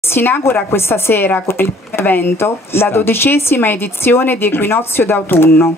Si inaugura questa sera con il primo evento la dodicesima edizione di Equinozio d'autunno.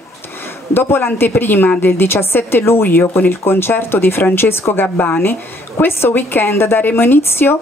Dopo l'anteprima del 17 luglio con il concerto di Francesco Gabbani, questo weekend daremo inizio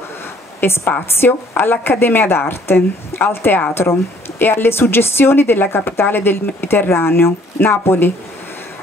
e spazio all'Accademia d'Arte, al teatro e alle suggestioni della capitale del Mediterraneo, Napoli,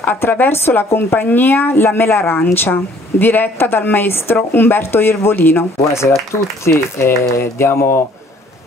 attraverso la compagnia La Melarancia, diretta dal maestro Umberto Irvolino. Buonasera a tutti, eh, diamo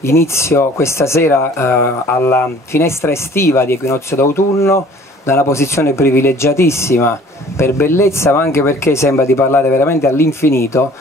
inizio questa sera eh, alla finestra estiva di Equinozio d'autunno da una posizione privilegiatissima per bellezza ma anche perché sembra di parlare veramente all'infinito.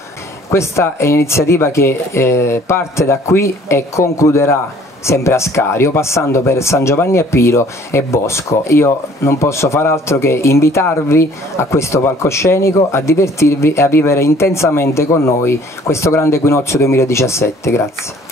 Questa è un'iniziativa che eh, parte da qui e concluderà sempre a Scario, passando per San Giovanni a Piro e Bosco. Io non posso far altro che invitarvi a questo palcoscenico, a divertirvi e a vivere intensamente con noi questo grande equinozio 2017. Grazie.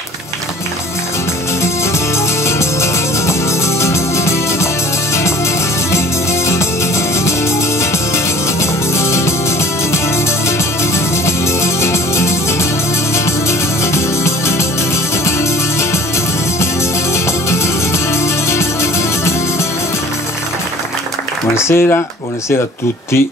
Buonasera, buonasera a tutti.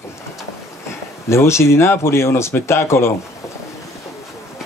Le Voci di Napoli è uno spettacolo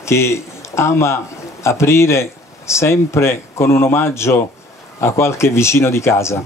che ama aprire sempre con un omaggio a qualche vicino di casa.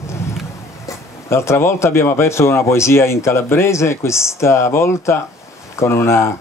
L'altra volta abbiamo aperto con una poesia in calabrese, questa volta con una,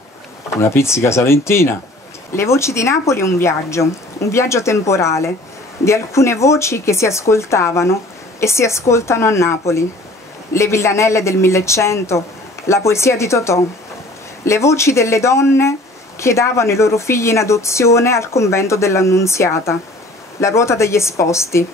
una pizzica salentina. Le voci di Napoli è un viaggio, un viaggio temporale, di alcune voci che si ascoltavano e si ascoltano a Napoli le villanelle del Millecento, la poesia di Totò, le voci delle donne che davano i loro figli in adozione al convento dell'Annunziata, la ruota degli esposti,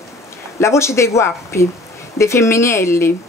la voce dei guappi, dei femminielli,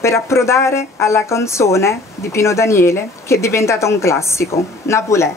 per approdare alla canzone di Pino Daniele che è diventata un classico, Napolè.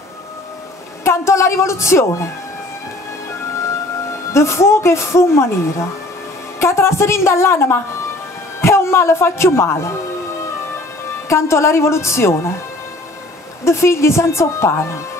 Canto alla rivoluzione, de fuoco e fumo nero, che trasferendo all'anima è un male fa più male. Canto alla rivoluzione, de figli senza pane.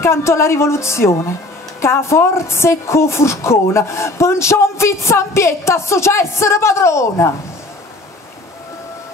Canto alla rivoluzione, che ha forza e co furcona, panciò un fizzampietta, successere padrona.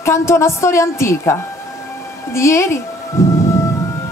Canto una storia antica, di ieri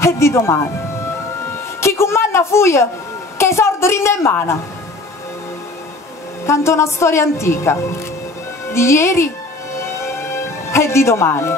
e di domani. Chi comanda fuia, che i sordi rinde in mano. Canto una storia antica, di ieri e di domani.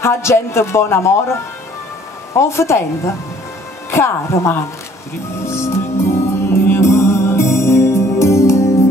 A gente buona moro, o fetenda, caro mano. Triste con mia madre,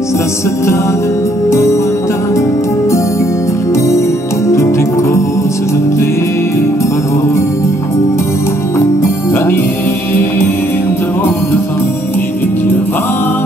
sta settata a tutte cose, tutte parole, da niente non fa, i vecchi vanno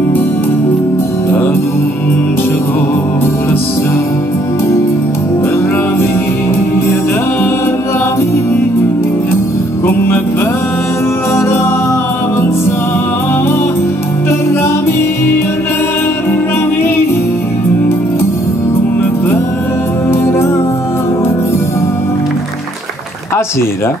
sera,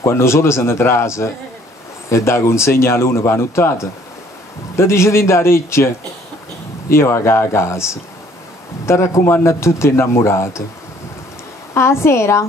quando solo se ne trase e dà consegna alla luna panottata, ti dice di andare riccia, io vado a casa. Ti raccomando a tutti innamorati. A sera,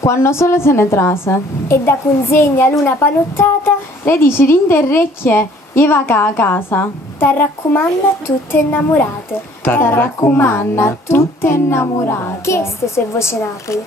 quando sole se ne trase, e da consegna l'una panottata le dici di interrecchie e va a casa. ti raccomanda tutte innamorate. Ti raccomanna tutte innamorate. Queste sono voci Napoli.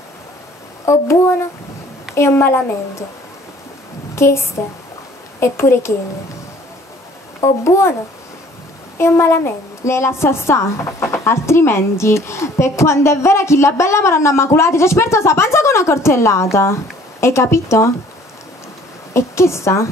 O buono e un malamento. Queste è pure chegno. O buono e un malamento. Le lascia sta, altrimenti, per quando è vera che la bella maranna immacolata ci aspetta sa panza con una cortellata. Hai capito? E che sta?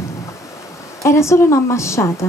Era solo una masciata.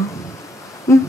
Mm.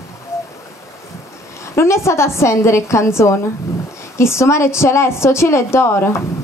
Non è stata a sendere canzone. Che su mare è celeste, o cielo è d'oro.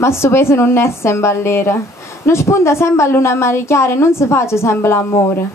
Ma sto paese non è sempre all'era. Non spunta sempre a luna mare chiara e non si face sempre l'amore.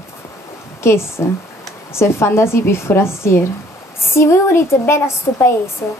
Che se? se fantasì per forastiero. Se voi volete bene a sto paese,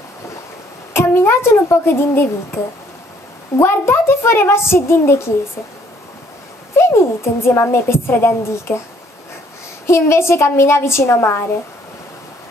camminate un poco di in de vic. Guardate fuori vasce di chiese. Venite insieme a me per strade antiche. Invece camminate vicino mare.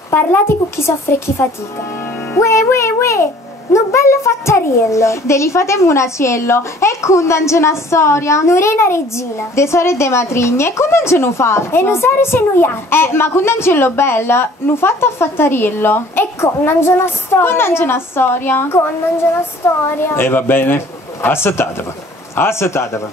Parlate con chi soffre e chi fatica. Uè, uè, uè, non bello fattariello. Deli fatemi un aciello e condange una storia. Norena regina. De sore e de matrigne e condange nu fatto. E non sare se non iatti. Eh, ma condangello bella, nu fatto a fattariello. E condange una storia. Condange una storia. Condange una storia. E va bene, assettatevi, assettatevi.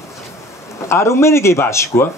A domenica di Pasqua,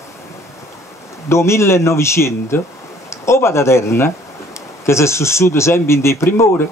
2900, o Pataterna, che si è sussuto sempre in dei primori,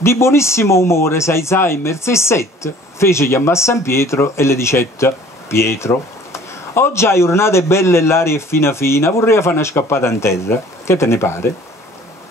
di buonissimo umore, sai Alzheimer e set, fece chiamare San Pietro e le dicette, Pietro, oggi hai giornate belle e l'aria è fina fina, vorrei fare una scappata in terra, che te ne pare?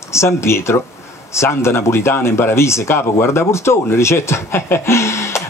San Pietro, santa napolitana in paravise, capo guardaportone, dicette,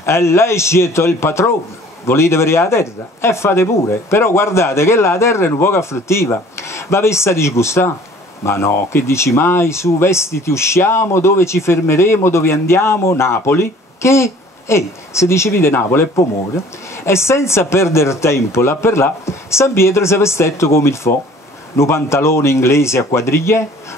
e lei siete il padrone, volete venire alla terra? E fate pure, però guardate che la terra è un po' afflittiva, va vista disgustare. Ma no, che dici mai, su, vestiti, usciamo, dove ci fermeremo, dove andiamo? Napoli? Che? E se dicevi di Napoli è Pomore, e senza perdere tempo là per là, San Pietro si è vestetto come il fo, nu pantalone inglese a quadriglie,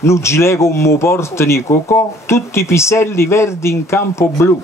nu gilet con mu portani cocò, tutti piselli verdi in campo blu,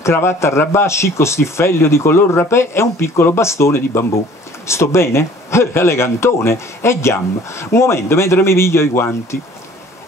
cravatta a rabasci con stiffelio di color rapè e un piccolo bastone di bambù. Sto bene? Eh, elegantone! E giam, un momento mentre mi piglio i guanti.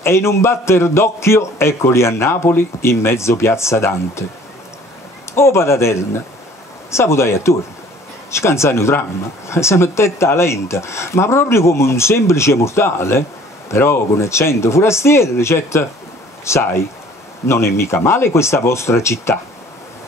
E in un batter d'occhio, eccoli a Napoli, in mezzo piazza Dante. O pataterna, saputai attorno. Scanzani dramma, si mettetta lenta, ma proprio come un semplice mortale, però con accento forastiero, ricetta, sai, non è mica male questa vostra città.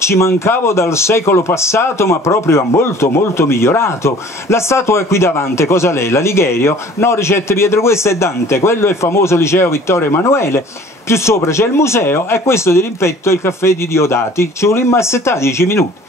Ci mancavo dal secolo passato, ma proprio molto molto migliorato. La statua è qui davanti, cosa lei? La Ligherio? No, ricette Pietro, questo è Dante, quello è il famoso liceo Vittorio Emanuele. Più sopra c'è il museo e questo di rimpetto è il caffè di Diodati. Ci volimmo assettare dieci minuti.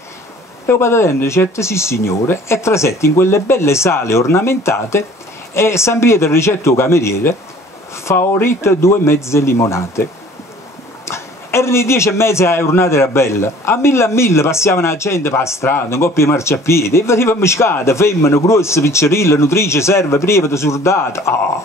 E o patatenne ricette sì signore, e trasetti in quelle belle sale ornamentate e San Pietro ricette o cameriere, favorite due mezze limonate. Erano le dieci e mezza la giornata era bella, a mille a mille passavano la gente per la strada, un coppia di marciapiede, e venivano scade, femmine, grosse, piccerille, nutrice, serve, prive, surdate. Ah!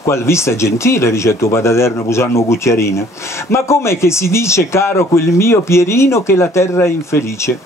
Qual vista gentile, dice tuo pataterno posando un cucchiarino. Ma com'è che si dice, caro quel mio Pierino, che la terra è infelice?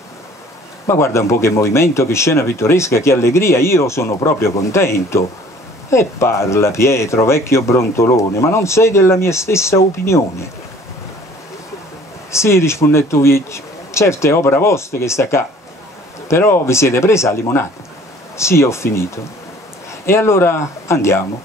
Ma guarda un po' che movimento, che scena pittoresca, che allegria, io sono proprio contento. E parla, Pietro, vecchio brontolone, ma non sei della mia stessa opinione. Sì, rispondette Uvic, certo è opera vostra che sta qua, però vi siete presa la limonata. Sì, ho finito. E allora andiamo.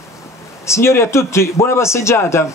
Signori a tutti, buona passeggiata.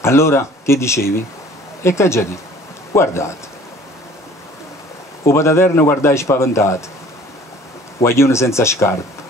Allora, che dicevi? E detto? Guardate. O pataterno guardai spaventato, guaglione senza scarpe,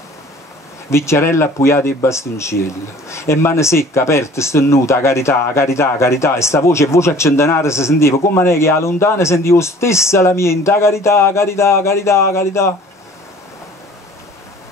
Vicchiarella appuyata ai bastoncini, e mano secca, aperta, stennuta, carità, carità, carità, e sta voce, voce accendenata si sentiva, come è che a lontana sentivo stessa la mia, carità, carità, carità, carità.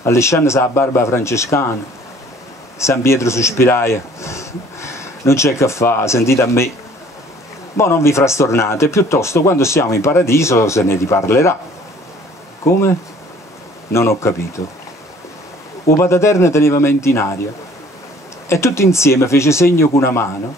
Alesciano sa barba francescana, San Pietro sospiraia, non c'è che fare, sentite a me. Ma non vi frastornate, piuttosto quando siamo in paradiso se ne riparlerà. Come? Non ho capito. O pataterna teneva mente in aria e tutti insieme fece segno con una mano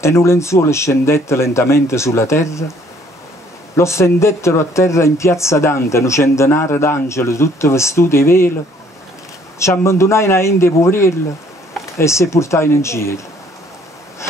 e un lenzuolo scendette lentamente sulla terra lo stendettero a terra in piazza Dante un centenario d'angeli tutte vestute di velo ci abbandonai una inde poverella e sepultai in cielo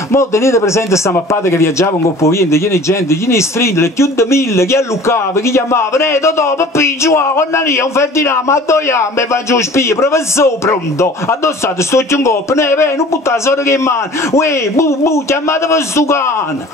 Mo tenete presente sta mappata che viaggiava un po' via, chi gente, chi ne stringe, più di mille, chi alluccava, chi chiamava, ne Totò, Papì, Giua, Annania, un Ferdinando, ma doiamo, e va giù spia, professore, pronto, addossate sto un coppo, ne, ve, non buttate solo che in mano, uè, bu, bu, chiamate per sto cane.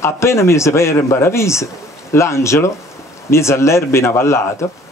Appena mi sapere in paravisa, l'angelo, mise all'erba in avvallato,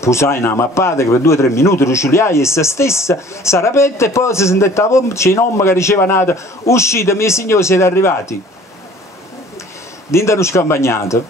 pusai una mappata che per due o tre minuti ruciuliai e se stessa sarapetta e poi si sentette la voce in omma che diceva nata uscite miei signori siete arrivati dentro uno scampagnato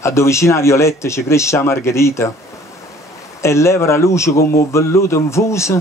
a dove vicino a Violetta ci cresce la margherita e leva la luce come un velluto infuso,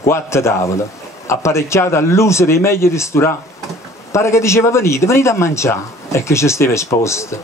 quattro tavole, apparecchiate all'uso dei meglio ristoranti. Pare che diceva venite, venite a mangiare, e che ci stava esposta.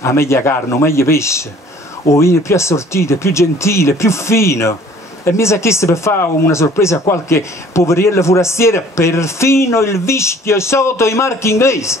A meglio carne, meglio pesce, o più assortito, più gentile, più fino. E mi sa chiesto per fare una sorpresa a qualche poveriello forastiera, perfino il vischio sotto i marchi inglesi.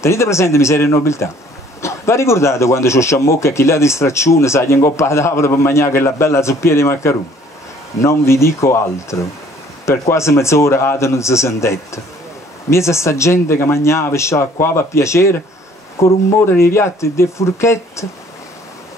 Tenete presente miseria e nobiltà. Vi ricordate quando ci sciammocca chi là di straccione sa gli ingoppa la tavola per mangiare quella bella zuppiera di maccaroni? Non vi dico altro. Per quasi mezz'ora Ada non si sentette. Miesa sta gente che mangiava e sciacquava a piacere, con rumore dei piatti e dei furchetti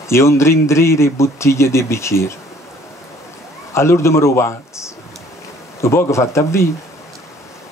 e un drindrire di bottiglie di bicchieri. Allora mi rovanza, dopo che fatta a vino,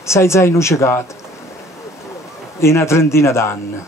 sai sai nucicata, e una trentina d'anni,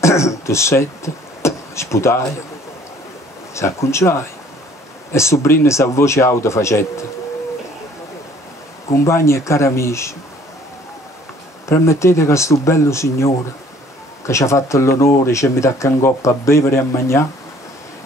tossette, sputai, s'acconciai, e sobrino sa voce auto facette. Compagni e cari amici, permettete che sto bello signore, che ci ha fatto l'onore, ci mette a cangoppa a bevere e a mangiare,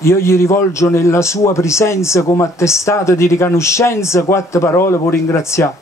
io gli rivolgo nella sua presenza come attestato di riconoscenza quattro parole per ringraziare.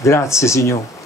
Grazie Signore.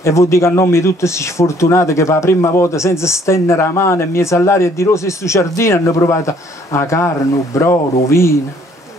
E vuol dire a nome di tutti questi sfortunati che per la prima volta senza stendere la mano e mie salarie di rose e stu giardino hanno provato a carne, brodo, vino.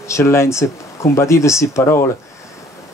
Eccellenze, combattite queste parole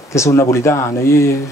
che sono napolitane. Io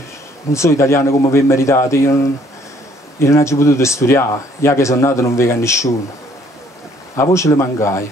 non sono italiano come vi meritate, io non, io non ho potuto studiare, già che sono nato non vedo a nessuno la voce le mancai.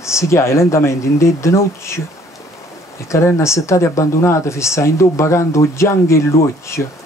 Si chiai lentamente in dedde nocce e carenne assettate abbandonate fissai in dubba canto gianche e luoccia.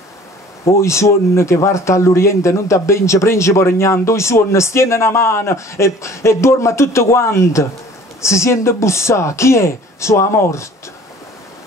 O i suoni che parte all'oriente non da bence principe regnando, o i suoni stiene una mano e, e dorma tutto quanto. Si sente bussare, chi è? Sua morte.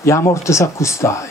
E la morte si accustai.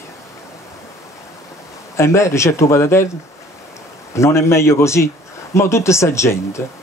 E beh, tuo padre eterno, non è meglio così, ma tutta questa gente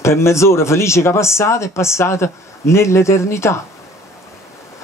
per mezz'ora felice che è passata è passata nell'eternità.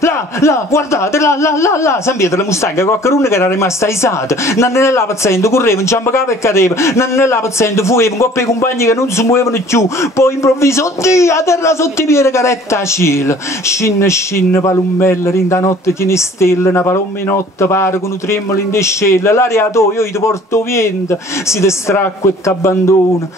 Là, là, guardate, là, là, là, là, San Pietro, le mustanghe, qualcuno che era rimasta ne là paziente, correva, in ciampa capa e cadeva, non ne là paziente, fueva, un coppia di compagni che non si muovevano più, poi improvviso, oddio, a terra sotto i piedi, caretta cielo, scinne, scinne, palummella, rinda notte, tieni stelle, una palomma in notte, pare con un tremolo in descella, l'aria to, io ti porto vento, si te stracco e ti abbandono,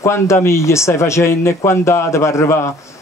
quanta miglia stai facendo e quant'ate per arrivare?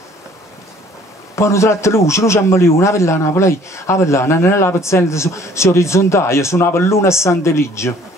Poi hanno tratto luce, luce a milione, una vellana, una lei, la vellana, nella pezzente su, su orizzontale, su una palluna a Sant'Eligio.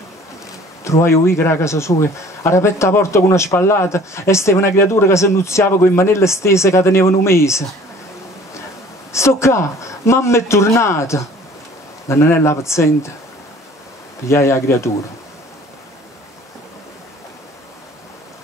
Trovai io che a casa sua, ha aperto la porta con una spallata e stava una creatura che si annunziava con le manelle stese che tenevano un mese. Sto qua, mamma è tornata. La nanella paziente, pigliai la creatura.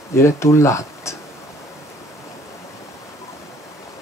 Detto un latte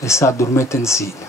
e sta addormenta insieme.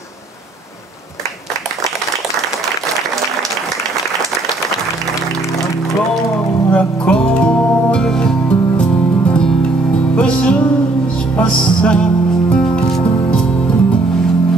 Ancora, ancora, questo passare,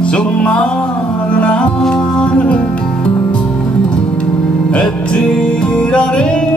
sommarnare e tirarezza,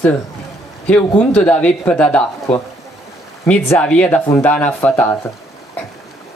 È un conto da veppa d'acqua, mezza via da fontana affatata.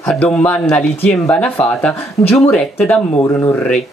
A domani li tiemba una fata, giumurette d'amore un re.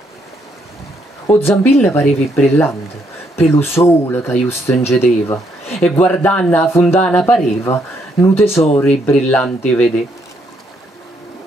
O Zambilla pareva brillante, per lo sole che giusto ingedeva, e guardando la fontana pareva, un tesoro brillante vedè.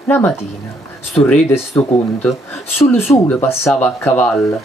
Una mattina, sto re de sto conto, sul sole passava a cavallo,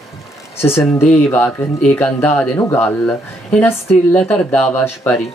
si sentiva e cantate nu gall e una stella tardava a sparì.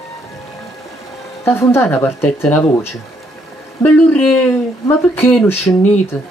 Da fontana partette una voce. Bello re, ma perché non scendete?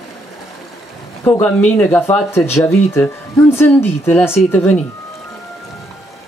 Po cammino che fatto già vita, non sentite la sete venì.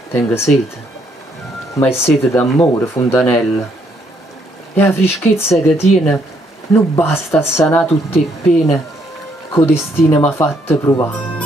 Tengo sete, ma è sete d'amore, fontanella. E la freschezza che tiene non basta a sanare tutte le pene che destino ha fatto provare.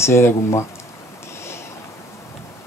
Buonasera con me.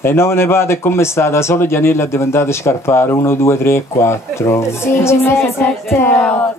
E non ne vado come è stata, solo gli anelli è diventato scarpare, 1, 2, 3 e 4. 5, 6, 7,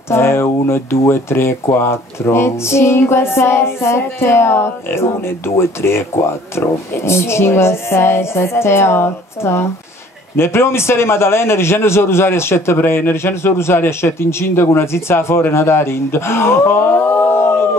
8. E 1, 2, 3 4. 5, 6, 7, 8. E 1, 2, 3 4. E 5, 6, 7, 8. Nel primo mistero di Maddalena, ricendo solo usare a scette prene, ricendo solo usare a scette incinta con una zizza fuori nata rindo. Oh, 2,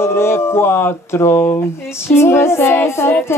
3 4. 5, 6, 7,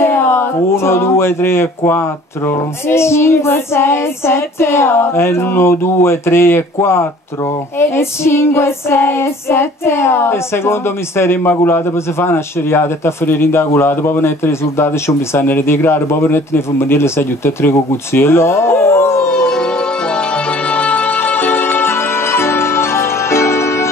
8. 1, 2, 3 4. 5, 6, 7, 8. E 1, 2, 3 4. E 5, 6, 7, 8. E secondo mistero immacolato, poi si fa una sceriata e t'afferire indaculato, poi mettere i soldati e un bisogno di grare, poi mettere i femminili e sei tutti e tre con cuzzillo. Non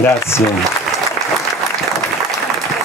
Grazie.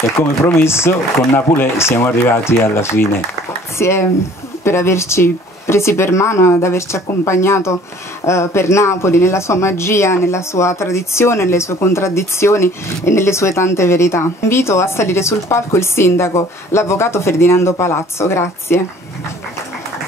E come promesso, con Napoli siamo arrivati alla fine. Grazie per averci presi per mano, ad averci accompagnato eh, per Napoli nella sua magia, nella sua tradizione, nelle sue contraddizioni e nelle sue tante verità. Invito a salire sul palco il sindaco, l'avvocato Ferdinando Palazzo. Grazie.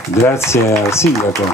Grazie al sindaco.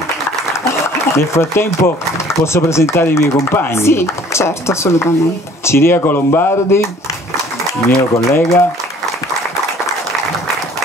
Nel frattempo posso presentare i miei compagni. Sì, certo, assolutamente. Ciriaco Lombardi, il mio collega,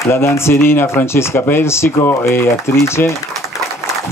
la danzerina Francesca Persico e attrice,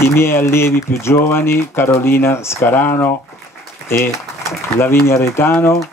i miei allievi più giovani Carolina Scarano e Lavinia Retano,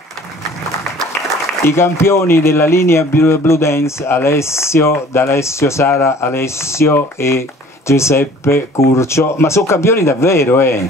i campioni della linea Blue Dance Alessio, D'Alessio, Sara Alessio e Giuseppe Curcio, ma sono campioni davvero, eh.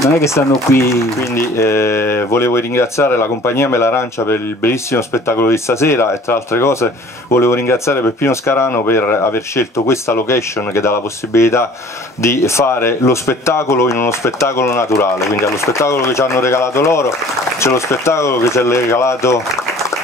Non è che stanno qui. Quindi eh, volevo ringraziare la compagnia Melarancia per il bellissimo spettacolo di stasera e tra altre cose volevo ringraziare Peppino Scarano per aver scelto questa location che dà la possibilità di fare lo spettacolo in uno spettacolo naturale, quindi allo spettacolo che ci hanno regalato loro c'è lo spettacolo che ci ha regalato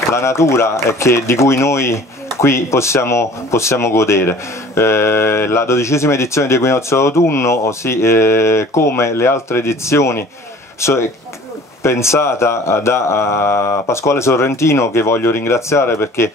la natura e che, di cui noi qui possiamo, possiamo godere. Eh, la dodicesima edizione di Equinozio d'autunno, sì, eh, come le altre edizioni, so- pensata da Pasquale Sorrentino che voglio ringraziare perché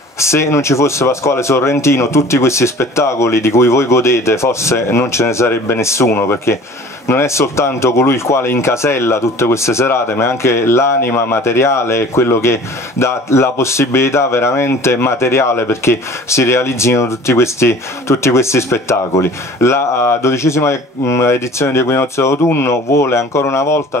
se non ci fosse Pasquale Sorrentino tutti questi spettacoli di cui voi godete forse non ce ne sarebbe nessuno perché non è soltanto colui il quale incasella tutte queste serate, ma è anche l'anima materiale quello che dà la possibilità veramente materiale perché si realizzino tutti questi, tutti questi spettacoli. La uh, dodicesima mm, edizione di Equinozio d'autunno vuole ancora una volta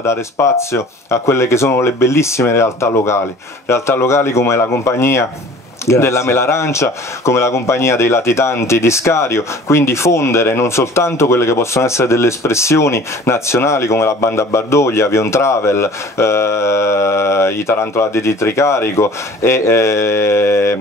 dare spazio a quelle che sono le bellissime realtà locali, realtà locali come la compagnia Grazie. della Melarancia come la compagnia dei latitanti di Scario, quindi fondere non soltanto quelle che possono essere delle espressioni nazionali come la banda Bardoglia, Avion Travel, eh, i Tarantolati di Tricarico e, eh,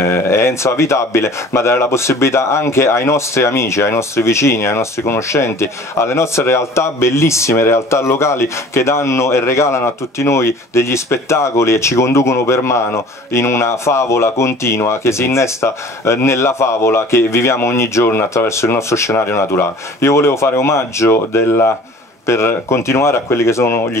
e Enzo Avitabile, ma dare la possibilità anche ai nostri amici, ai nostri vicini, ai nostri conoscenti, alle nostre realtà bellissime, realtà locali che danno e regalano a tutti noi degli spettacoli e ci conducono per mano in una fase favola continua che si innesta eh, nella favola che viviamo ogni giorno attraverso il nostro scenario naturale. Io volevo fare omaggio della per continuare a quelli che sono gli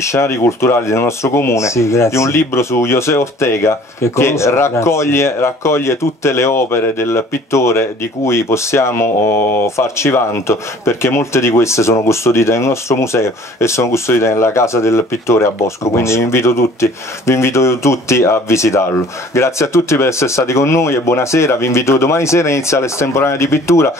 scenari culturali del nostro comune, sì, di un libro su José Ortega che, che raccoglie, raccoglie, tutte le opere del pittore di cui possiamo oh, farci vanto, perché molte di queste sono custodite nel nostro museo e sono custodite nella casa del pittore a Bosco, quindi vi invito tutti, vi invito tutti a visitarlo. Grazie a tutti per essere stati con noi e buonasera, vi invito domani sera inizia l'estemporanea di pittura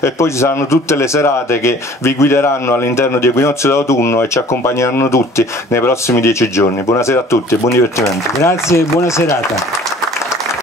e poi ci saranno tutte le serate che vi guideranno all'interno di Equinozio d'autunno autunno e ci accompagneranno tutti nei prossimi dieci giorni. Buonasera a tutti e buon divertimento. Grazie e buona serata.